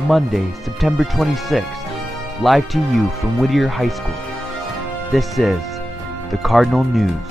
Monday, September 26th, live to you from Whittier High School. This is the Cardinal News.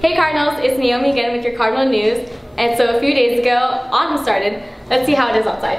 Hey Cardinals, it's Naomi again with your Cardinal News. And so a few days ago, autumn started. Let's see how it is outside.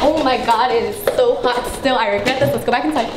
Oh my god, it is so hot still. I regret this. Let's go back inside.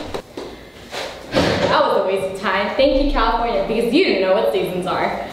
That was a waste of time. Thank you, California, because you didn't know what seasons are.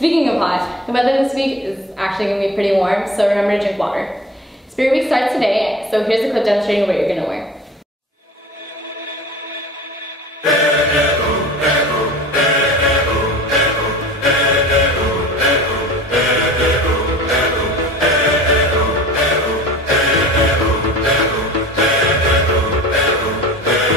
Speaking of hot, the weather this week is actually going to be pretty warm, so remember to drink water. Spirit Week starts today, so here's a clip demonstrating what you're going to wear.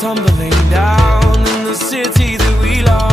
Tumbling down in the city that we love.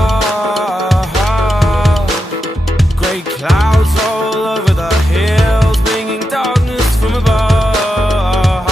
Great clouds all over the hills, bringing darkness from above.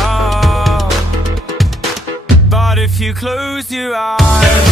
But if you close your eyes,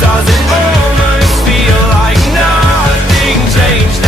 does it almost feel like nothing changed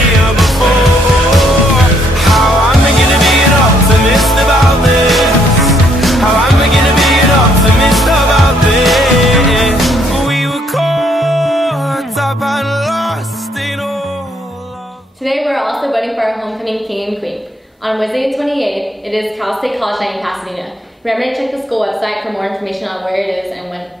Today we're also voting for our homecoming king and queen. On Wednesday the 28th, it is Cal State College Night in Pasadena. Remember to check the school website for more information on where it is and when.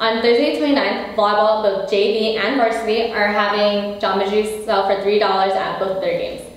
On Thursday the 29th, volleyball, both JV and varsity, are having Jamba Juice sell for $3 at both their games.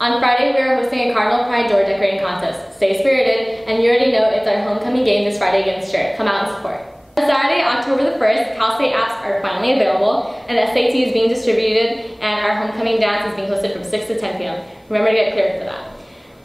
On Friday, we are hosting a Cardinal Pride door decorating contest. Stay spirited, and you already know it's our homecoming game this Friday against Sturt. Come out and support. Saturday, October the 1st, Cal State apps are finally available, and SAT is being distributed, and our homecoming dance is being hosted from 6 to 10 p.m. Remember to get cleared for that.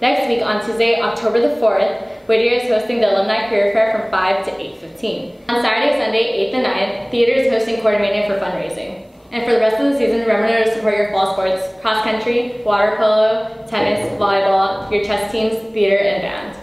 Next week, on Tuesday, October the 4th, Whittier is hosting the Alumni Career Fair from 5 to 8.15. On Saturday, Sunday, 8th and 9th, Theater is hosting Quartermania for fundraising. And for the rest of the season, remember to support your fall sports, cross country, water polo, tennis, volleyball, your chess teams, theater, and band.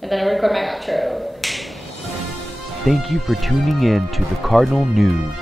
And then I record my outro. Thank you for tuning in to the Cardinal News.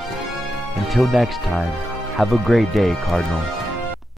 Until next time, have a great day, Cardinal.